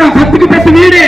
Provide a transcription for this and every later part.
இருக்கிறோம் பத்துக்கு பத்து வீடு.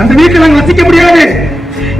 அந்த வீட்டுல நாங்க வசிக்க முடியாது.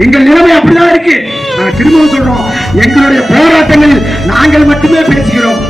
எங்கள் நிலைமை அப்படிதான் இருக்கு. நாங்க திரும்பவும் சொல்றோம் எங்களுடைய போராட்டங்களில் நாங்கள் மட்டுமே பேசுகிறோம்.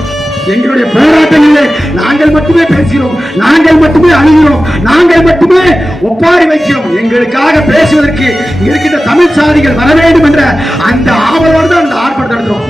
எங்களுடைய போராட்டங்களில் நாங்கள் மட்டுமே பேசுகிறோம். நாங்கள் மட்டுமே அழுகிறோம். நாங்கள் மட்டுமே ஒப்பாரி வைக்கிறோம். எங்களுக்காக பேசுவதற்கு இருக்கின்ற தமிழ் சாதிகள் வர வேண்டும் என்ற அந்த ஆவலோடு தான் அந்த ஆர்ப்பாட்டம் நடத்துறோம்.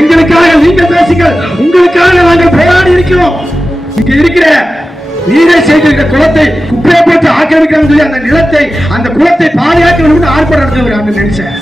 எங்களுக்காக நீங்கள் பேசுங்கள். உங்களுக்காக நாங்கள் போராடி இருக்கிறோம். இங்க இருக்கிற நீரை செய்திருக்கிற குளத்தை குப்பையை போட்டு ஆக்கிரமிக்கிறாங்க சொல்லி அந்த நிலத்தை அந்த குளத்தை பாதுகாக்க வேண்டும் ஆர்ப்பாட்டம் நடத்துவார் அந்த நினைச்சேன்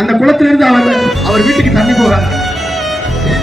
அந்த குளத்திலிருந்து அவர் அவர் வீட்டுக்கு தண்ணி போகிறார்.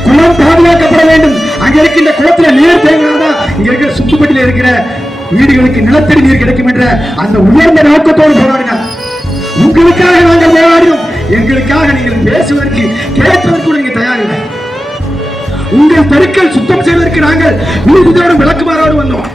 குளம் பாதுகாக்கப்பட வேண்டும். அங்க இருக்கின்ற குளத்துல நீர் தேங்கினாதான் இங்க இருக்கிற சுத்துப்பட்டியில இருக்கிற வீடுகளுக்கு நிலத்தடி நீர் கிடைக்கும் என்ற அந்த உயர்ந்த நோக்கத்தோடு போராடினார். உங்களுக்காக நாங்கள் போராடினோம். எங்களுக்காக நீங்கள் பேசுவதற்கு கேட்பதற்கு நீங்க தயாரில்லை. உங்கள் தெருக்கள் சுத்தம் செய்வதற்கு நாங்கள் விழுதுதோடும் விளக்குமாறோடு வந்தோம்.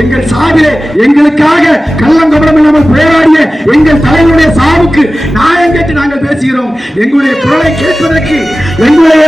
எங்கள் சாவிலே எங்களுக்காக கள்ளங்கபடம் இல்லாமல் போராடிய எங்கள் தலைவனுடைய சாவுக்கு நாயம் கேட்டு நாங்கள் பேசுகிறோம். எங்களுடைய குரலை கேட்பதற்கு எங்களுடைய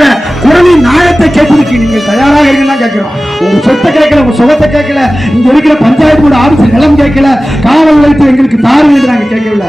குரலின் கேட்பதற்கு நீங்கள் தயாராக இருக்குன்னு கேட்கிறோம். உங்க சொத்தை கேட்கல உங்க சுகத்தை கேட்கல இங்க இருக்கிற பஞ்சாயத்து கூட ஆபீஸ் நிலம் கேட்கல காவல் நிலையத்தை எங்களுக்கு தாருங்க என்று கேட்கல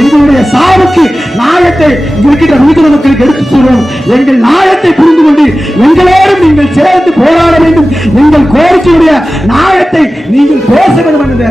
எங்களுடைய சாவுக்கு நாயத்தை இங்க இருக்கிற வீட்டு மக்களுக்கு எடுத்து சொல்வோம் எங்கள் நாயத்தை புரிந்து கொண்டு எங்களோடு நீங்கள் சேர்ந்து போராட வேண்டும். எங்கள் கோரிக்கையுடைய நாயத்தை நீங்கள் பேச வேண்டும் என்ற